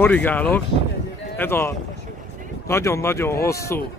korrigálok, ez a nagyon-nagyon hosszú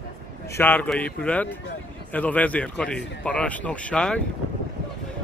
sárga épület, ez a vezérkari parancsnokság,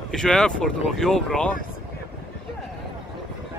és ha elfordulok jobbra,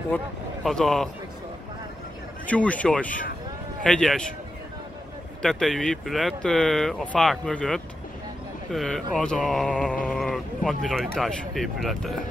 ott az a csúcsos, hegyes tetejű épület a fák mögött az a admiralitás épülete.